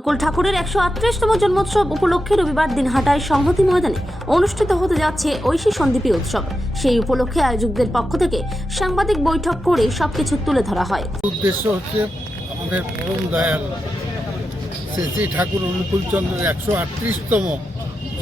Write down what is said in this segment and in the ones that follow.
অনুকূল ঠাকুরের একশো আটত্রিশতম জন্মোৎসব উপলক্ষে রবিবার দিন হাটায় সংহতি ময়দানে অনুষ্ঠিত হতে যাচ্ছে ঐশী সন্দীপী উৎসব। সেই উপলক্ষে আয়োজকদের পক্ষ থেকে সাংবাদিক বৈঠক করে সবকিছু তুলে ধরা হয়। উদ্দেশ্য হচ্ছে আমাদের পরম দয়াল শ্রী শ্রী ঠাকুর অনুকূলচন্দ্রের একশো আটত্রিশতম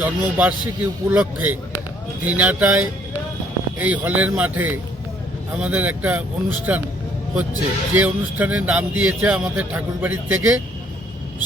জন্মবার্ষিকী উপলক্ষে দিনাটায় এই হলের মাঠে আমাদের একটা অনুষ্ঠান হচ্ছে। যে অনুষ্ঠানের নাম দিয়েছে আমাদের ঠাকুরবাড়ির থেকে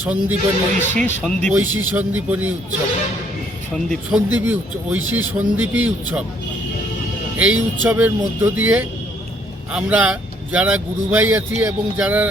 সন্দীপনী ঐশী সন্দীপ ঐশী সন্দীপনী উৎসব। সন্দীপ সন্দীপী উৎসব ঐশী সন্দীপী উৎসব। এই উৎসবের মধ্য দিয়ে আমরা যারা গুরুভাই আছি এবং যারা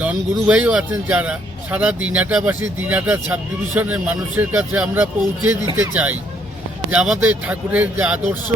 নন গুরুভাইও আছেন যারা সারা দিনাটাবাসী দিনাটা সাব ডিভিশনের মানুষের কাছে আমরা পৌঁছে দিতে চাই যে আমাদের ঠাকুরের যে আদর্শ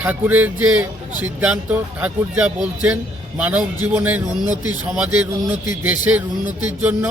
ঠাকুরের যে সিদ্ধান্ত ঠাকুর যা বলছেন মানব জীবনের উন্নতি, সমাজের উন্নতি, দেশের উন্নতির জন্য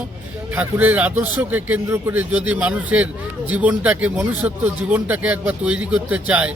ঠাকুরের আদর্শকে কেন্দ্র করে যদি মানুষের জীবনটাকে, মনুষ্যত্ব জীবনটাকে একবার তৈরি করতে চায়,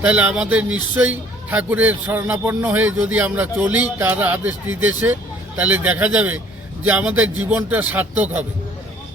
তাহলে আমাদের নিশ্চয়ই ঠাকুরের শরণাপন্ন হয়ে যদি আমরা চলি তার আদেশ নির্দেশে, তাহলে দেখা যাবে যে আমাদের জীবনটা সার্থক হবে।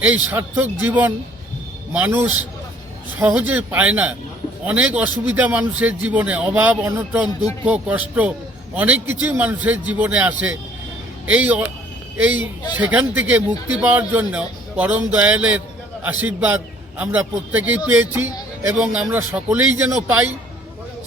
এই সার্থক জীবন মানুষ সহজে পায় না। অনেক অসুবিধা মানুষের জীবনে, অভাব, অনটন, দুঃখ, কষ্ট অনেক কিছুই মানুষের জীবনে আসে। এই এই সেখান থেকে মুক্তি পাওয়ার জন্য পরম দয়ালের আশীর্বাদ আমরা প্রত্যেকেই পেয়েছি এবং আমরা সকলেই যেন পাই।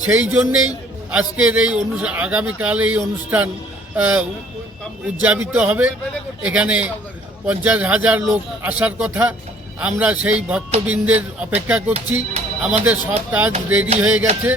সেই জন্যেই আজকের এই অনু, আগামীকাল এই অনুষ্ঠান উদযাপিত হবে। এখানে পঞ্চাশ হাজার লোক আসার কথা। আমরা সেই ভক্তবৃন্দের অপেক্ষা করছি। আমাদের সব কাজ রেডি হয়ে গেছে।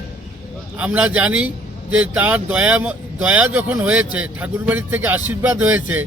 আমরা জানি যে তার দয়া দয়া যখন হয়েছে, ঠাকুরবাড়ির থেকে আশীর্বাদ হয়েছে,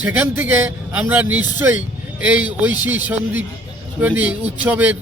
সেখান থেকে আমরা নিশ্চয়ই এই ঐশী সন্দীপনী উৎসবের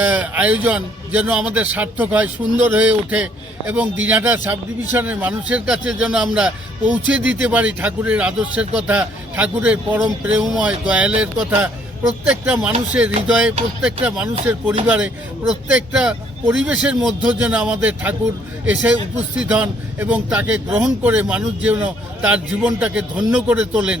আয়োজন যেন আমাদের সার্থক হয়, সুন্দর হয়ে ওঠে এবং দিনাটা সাব ডিভিশনের মানুষের কাছে যেন আমরা পৌঁছে দিতে পারি ঠাকুরের আদর্শের কথা, ঠাকুরের পরম প্রেমময় দয়ালের কথা প্রত্যেকটা মানুষের হৃদয়ে, প্রত্যেকটা মানুষের পরিবারে, প্রত্যেকটা পরিবেশের মধ্যে যেন আমাদের ঠাকুর এসে উপস্থিত হন এবং তাকে গ্রহণ করে মানুষ যেন তার জীবনটাকে ধন্য করে তোলেন।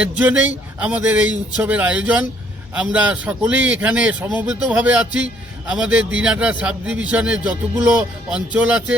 এর জন্যেই আমাদের এই উৎসবের আয়োজন। আমরা সকলেই এখানে সমবেতভাবে আছি। আমাদের দিনাটা সাব ডিভিশনে যতগুলো অঞ্চল আছে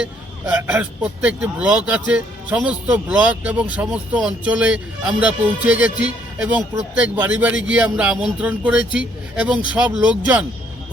প্রত্যেকটি ব্লক আছে, সমস্ত ব্লক এবং সমস্ত অঞ্চলে আমরা পৌঁছে গেছি। এবং প্রত্যেক বাড়ি বাড়ি গিয়ে আমরা আমন্ত্রণ করেছি এবং সব লোকজন,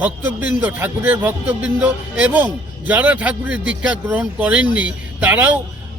ভক্তবৃন্দ, ঠাকুরের ভক্তবৃন্দ এবং যারা ঠাকুরের দীক্ষা গ্রহণ করেননি, তারাও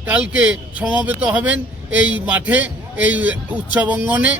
কালকে সমবেত হবেন এই মাঠে, এই উৎসব অঙ্গনে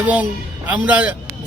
এবং আমরা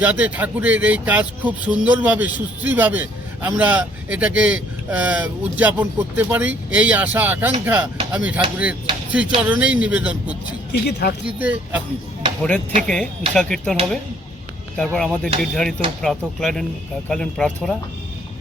যাতে ঠাকুরের এই কাজ খুব সুন্দরভাবে, সুস্থিরভাবে আমরা এটাকে উদযাপন করতে পারি, এই আশা, আকাঙ্ক্ষা আমি ঠাকুরের শ্রীচরণেই নিবেদন করছি। কি কি থাক থাকছিতে আপনি ভোরের থেকে উষা কীর্তন হবে তারপর আমাদের নির্ধারিত প্রাতকালীন কালীন প্রার্থনা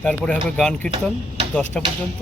তারপরে হবে গান কীর্তন দশটা পর্যন্ত।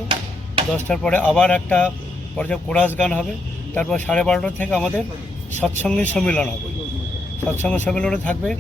দশটার পরে আবার একটা পর্যায়ে কোরাস গান হবে তারপর সাড়ে বারোটা থেকে আমাদের সৎসঙ্গী সম্মেলন হবে। সৎসঙ্গ সম্মেলনে থাকবে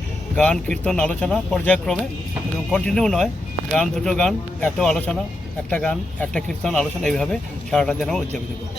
গান কীর্তন আলোচনা পর্যায়ক্রমে এবং কন্টিনিউ নয় গান দুটো গান এত আলোচনা। একটা গান একটা কীর্তন আলোচনা এইভাবে সারাটা যেন উদযাপিত করবে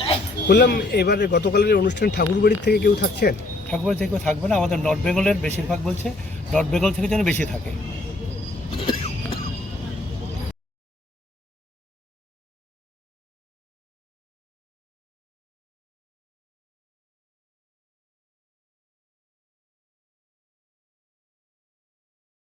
বললাম এবারে গতকালের অনুষ্ঠান ঠাকুরবাড়ির থেকে কেউ থাকছেন? ঠাকুর থেকে থাকবে না আমাদের নর্থ বেঙ্গলের বেশিরভাগ বলছে নর্থ বেঙ্গল থেকে যেন বেশি থাকে।